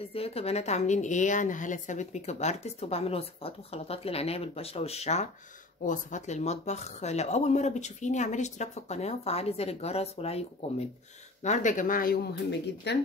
ازيكم يا بنات؟ عاملين إيه؟ أنا هلا ثابت makeup artist وبعمل وصفات وخلطات للعناية بالبشرة والشعر ووصفات للمطبخ. لو أول مرة بتشوفيني اعملي اشتراك في القناة وفعلي زر الجرس و like و comment. النهارده يا جماعة يوم مهم جدا.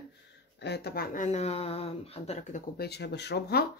آه طبعا أنا محضرة كده كوباية شاي بشربها.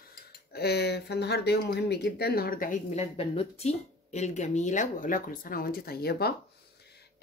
آه فالنهاردة يوم مهم جدا. النهارده عيد ميلاد بنوتي الجميلة واقول كل سنة وانت طيبة.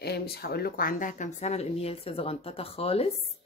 آه مش هقول لكم عندها كام سنة لأن هي لسه صغنططة خالص.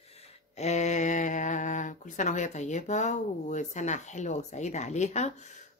آه كل سنة وهي طيبة وسنة حلوة وسعيدة عليها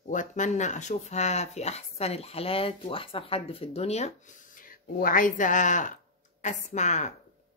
وأتمنى أشوفها في أحسن الحالات وأحسن حد في الدنيا. وعايزة أسمع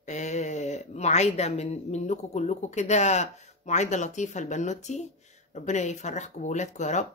آه معايدة من منكم كلكم كده معايدة لطيفة لبنوتي. ربنا يفرحكم بولادكم يا رب.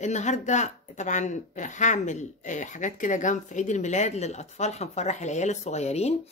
النهارده طبعا هعمل حاجات كده جنب في عيد الميلاد للأطفال هنفرح العيال الصغيرين.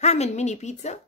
هعمل ميني بيتزا.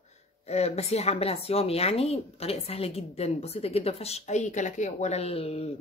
بس هي هعملها صيامي يعني بطريقه سهلة جدا بسيطة جدا مفيهاش أي كلاكيع ولا ال...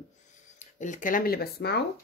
الكلام اللي بسمعه.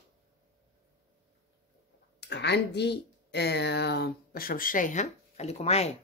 عندي آه بشرب الشاي ها؟ خليكم معايا.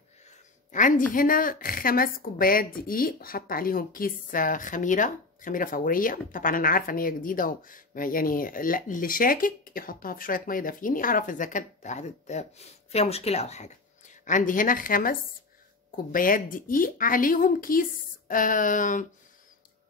عندي هنا خمس كوبايات دقيق وحط عليهم كيس خميرة خميرة فورية. طبعا أنا عارفة إن هي جديدة و... يعني اللي شاكك يحطها في شوية مية دافيين يعرف إذا كانت فيها مشكلة أو حاجة. عندي هنا خمس كوبايات دقيق عليهم كيس آه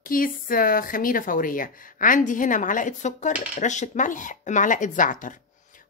كيس آه خميرة فورية. عندي هنا معلقة سكر رشة ملح معلقة زعتر.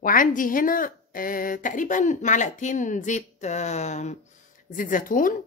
وعندي هنا آه تقريبا معلقتين زيت آه زيت زيتون.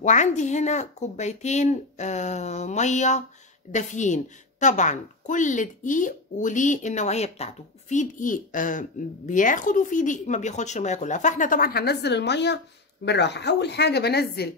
وعندي هنا كوبايتين آه مية دافيين. طبعا كل دقيق وليه النوعية بتاعته. في دقيق آه بياخد وفي دقيق ما بياخدش المية كلها. فإحنا طبعا هننزل المية بالراحة. أول حاجة بنزل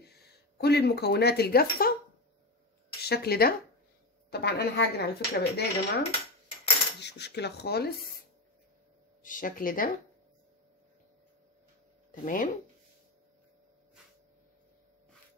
كل المكونات الجافة بالشكل ده. طبعا أنا هعجن على فكرة بإيديا يا جماعة. مفيش مشكلة خالص. بالشكل ده. تمام.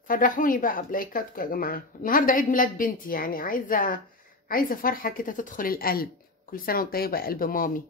فرحوني بقى بلايكاتكم يا جماعة. النهارده عيد ميلاد بنتي يعني. عايزة عايزة فرحة كده تدخل القلب. كل سنة وأنت طيبة قلب مامي.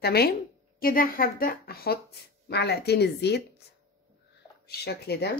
تمام؟ كده هبدأ أحط معلقتين الزيت بالشكل ده.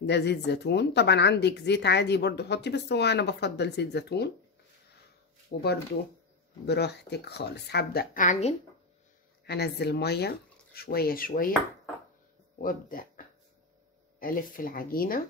ده زيت زيتون. طبعا عندك زيت عادي برضو حطي بس هو أنا بفضل زيت زيتون. وبرضو براحتك خالص. هبدأ أعجن هنزل المية شوية شوية وأبدأ ألف العجينة.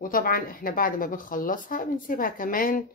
وطبعا إحنا بعد ما بنخلصها بنسيبها كمان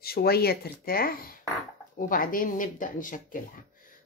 شوية ترتاح. وبعدين نبدأ نشكلها.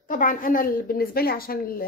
طبعا أنا بالنسبة لي عشان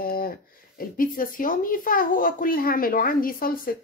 البيتزا صيامي فهو كل اللي هعمله. عندي صلصة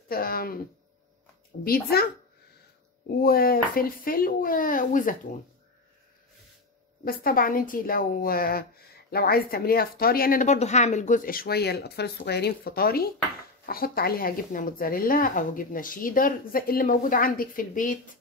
بيتزا وفلفل وزيتون. بس طبعا انتي لو لو عايزة تعمليها فطار يعني أنا برضو هعمل جزء شوية للاطفال الصغيرين فطاري. هحط عليها جبنة موتزاريلا أو جبنة شيدر زي اللي موجود عندك في البيت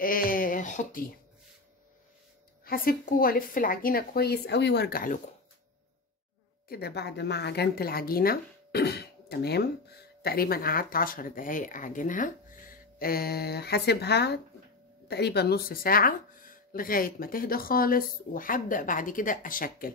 آه حطيه. هسيبكم والف العجينة كويس قوي وأرجع لكم. كده بعد ما عجنت العجينة تمام؟ تقريبا قعدت عشر دقايق أعجنها. أه هسيبها تقريبا نص ساعة. لغاية ما تهدى خالص وهبدأ بعد كده أشكل.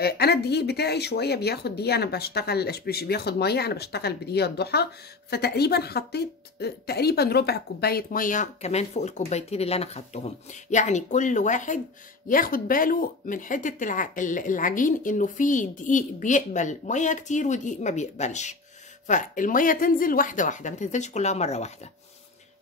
أه أنا الدقيق بتاعي شوية بياخد دقيقه أنا بشتغل بياخد مية أنا بشتغل بدقيقة الضحى. فتقريبا حطيت تقريبا ربع كوباية مية كمان فوق الكوبايتين اللي أنا خدتهم. يعني كل واحد ياخد باله من حتة الع... العجين إنه في دقيق بيقبل مية كتير ودقيق ما بيقبلش. فالمية تنزل واحدة واحدة ما تنزلش كلها مرة واحدة.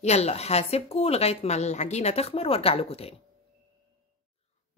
يلا هسيبكم لغاية ما العجينة تخمر وأرجع لكم تاني.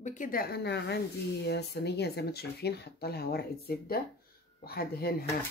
بكده أنا عندي صينية زي ما أنتم شايفين حاطة لها ورقة زبدة وهدهنها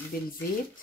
بالزيت.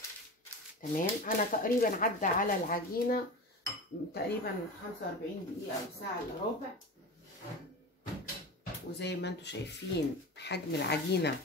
تمام؟ أنا تقريبا عدى على العجينة تقريبا 45 دقيقة أو ساعة إلا ربع. وزي ما أنتم شايفين حجم العجينة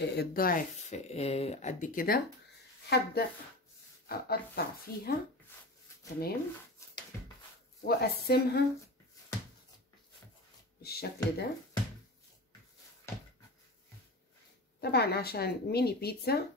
الضعف قد كده. هبدأ أقطع فيها. تمام؟ وأقسمها بالشكل ده. طبعا عشان ميني بيتزا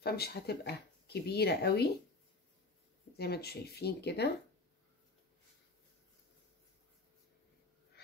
فمش هتبقى كبيرة قوي زي ما أنتم شايفين كده.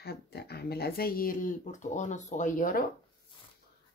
هبدأ أعملها زي البرتقانة الصغيرة.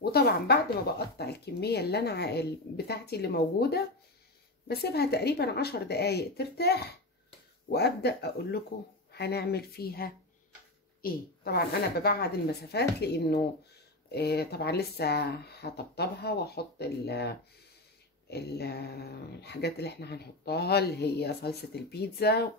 وطبعا بعد ما بقطع الكمية اللي أنا بتاعتي اللي موجودة بسيبها تقريبا عشر دقايق ترتاح وأبدأ أقول لكم هنعمل فيها إيه طبعا أنا ببعد المسافات لإنه إيه طبعا لسه هطبطبها وأحط ال الحاجات اللي إحنا هنحطها اللي هي صلصة البيتزا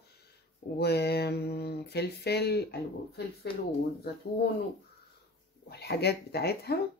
وفلفل فلفل وزيتون والحاجات بتاعتها.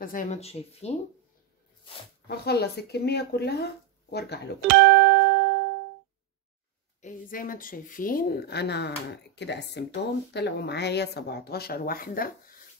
فزي ما أنتم شايفين هخلص الكمية كلها وأرجع لكم. زي ما أنتم شايفين أنا كده قسمتهم. طلعوا معايا 17 واحدة.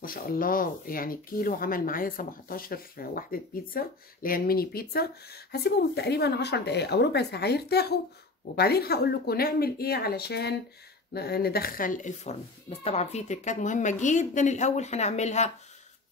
ما شاء الله يعني كيلو عمل معايا 17 وحده بيتزا اللي هي الميني بيتزا. هسيبهم تقريبا 10 دقائق أو ربع ساعة يرتاحوا وبعدين هقول لكم نعمل إيه علشان ندخل الفرن. بس طبعا في تركات مهمة جدا الأول هنعملها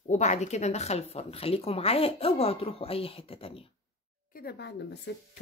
وبعد كده ندخل الفرن. خليكم معايا اوعوا تروحوا أي حتة تانية. كده بعد ما سبت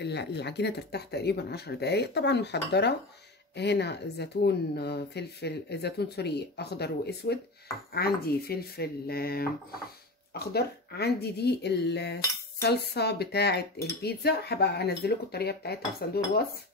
العجينة ترتاح تقريبا عشر دقايق. طبعا محضرة هنا زيتون فلفل زيتون سوري أخضر وأسود. عندي فلفل أخضر. عندي دي الصلصة بتاعه البيتزا. هبقى أنزل لكم الطريقة بتاعتها في صندوق الوصف.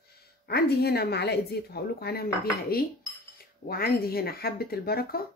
عندي هنا معلقة زيت وهقول لكم هنعمل بيها إيه. وعندي هنا حبة البركة.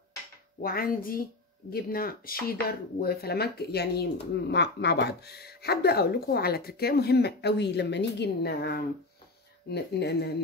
وعندي جبنة شيدر وفلامنك يعني مع, مع بعض. حابة أقول لكم على تركيه مهمة قوي لما نيجي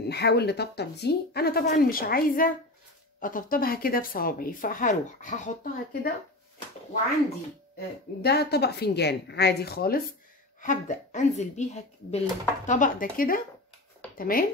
نحاول نطبطب دي. أنا طبعا مش عايزة أطبطبها كده بصوابعي فهروح. هحطها كده وعندي ده طبق فنجان عادي خالص. هبدأ أنزل بيها بالطبق ده كده. تمام؟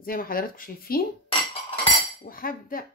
زي ما حضراتكم شايفين. وهبدأ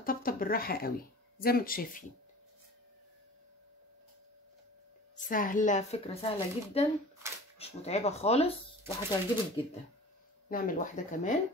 أطبطب بالراحة قوي زي ما أنتم شايفين. سهلة فكرة سهلة جدا مش متعبة خالص وهتعجبك جدا. نعمل واحدة كمان.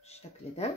بالشكل ده.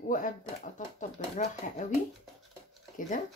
وأبدأ أطبطب بالراحة قوي. كده.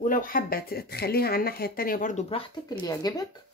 ولو حابة تخليها على الناحية التانية برضو براحتك اللي يعجبك.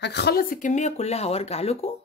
هخلص الكمية كلها وأرجع لكم.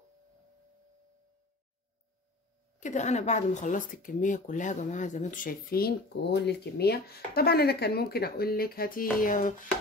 كده أنا بعد ما خلصت الكمية كلها يا جماعة زي ما أنتم شايفين كل الكمية. طبعا أنا كان ممكن أقول لك هاتي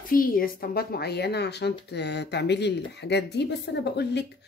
في اسطمبات معينة عشان تعملي الحاجات دي بس أنا بقول لك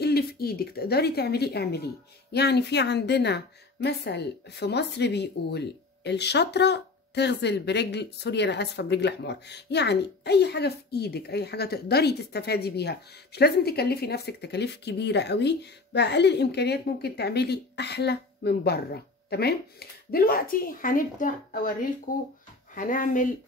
اللي في إيدك تقدري تعمليه اعمليه. يعني في عندنا مثل في مصر بيقول الشطرة تغزل برجل سوري أنا آسفة برجل حمار يعني أي حاجة في إيدك أي حاجة تقدري تستفادي بيها. مش لازم تكلفي نفسك تكاليف كبيرة قوي بأقل الإمكانيات ممكن تعملي أحلى من بره. تمام؟ دلوقتي هنبدأ اوريلكم هنعمل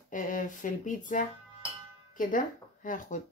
في البيتزا كده. هاخد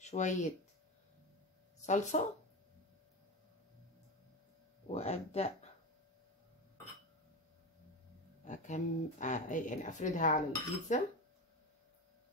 شوية صلصة وأبدأ كم يعني أفردها على البيتزا.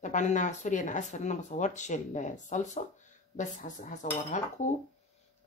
طبعا أنا سوري أنا آسفة إن أنا ما صورتش الصلصة بس هصورها لكم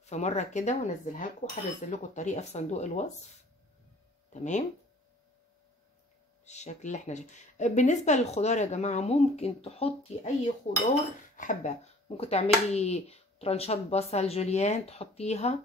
في مرة كده وأنزلها لكم. هنزل لكم الطريقة في صندوق الوصف. تمام؟ الشكل اللي إحنا جاي. بالنسبة للخضار يا جماعة ممكن تحطي أي خضار حبة. ممكن تعملي ترانشات بصل جوليان تحطيها.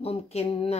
ممكن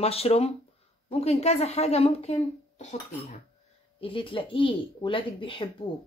مشروم. ممكن كذا حاجة ممكن تحطيها اللي تلاقيه ولادك بيحبوه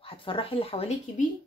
وهتفرحي اللي حواليكي بيه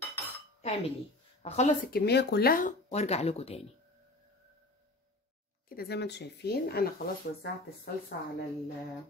اعمليه. هخلص الكمية كلها وارجع لكم تاني. كده زي ما أنتم شايفين أنا خلاص وزعت الصلصة على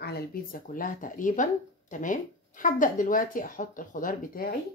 على البيتزا كلها تقريبا. تمام؟ هبدأ دلوقتي أحط الخضار بتاعي.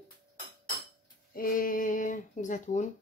إيه زيتون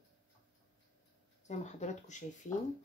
زي ما حضراتكم شايفين.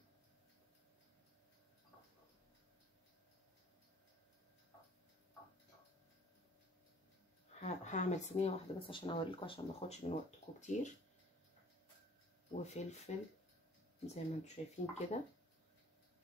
هعمل صينية واحدة بس عشان اوريكم عشان ما أخدش من وقتكم كتير. وفلفل زي ما أنتم شايفين كده.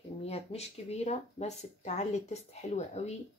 كميات مش كبيرة بس بتعلي التست حلو قوي.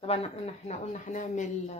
طبعا إحنا قلنا هنعمل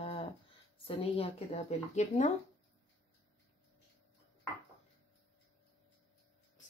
صينية كده بالجبنة.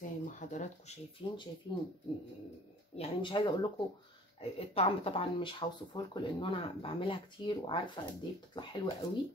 زي ما حضراتكم شايفين شايفين يعني مش عايزة أقول لكم الطعم طبعا مش هوصفه لكم لأن أنا بعملها كتير وعارفة قد إيه بتطلع حلوة قوي.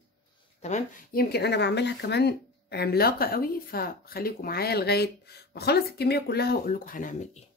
تمام؟ يمكن أنا بعملها كمان عملاقة قوي فخليكم معايا لغاية ما أخلص الكمية كلها وأقول لكم هنعمل إيه.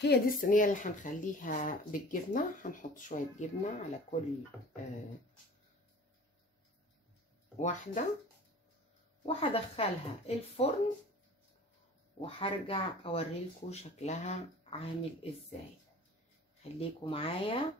هي دي الصينية اللي هنخليها بالجبنة. هنحط شوية جبنة على كل آه واحدة وهدخلها الفرن. وهرجع اوريكم شكلها عامل إزاي. خليكم معايا.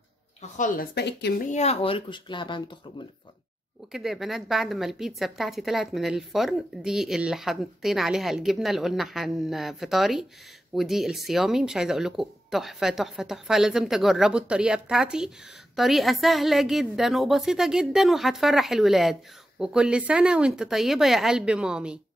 هخلص باقي الكمية اوريكم شكلها بعد ما تخرج من الفرن. وكده يا بنات بعد ما البيتزا بتاعتي طلعت من الفرن دي اللي حطينا عليها الجبنة اللي قلنا هن فطاري ودي الصيامي. مش عايزة أقول لكم تحفة تحفة تحفة. لازم تجربوا الطريقة بتاعتي. طريقة سهلة جدا وبسيطة جدا وهتفرح الولاد. وكل سنة وانت طيبة يا قلب مامي.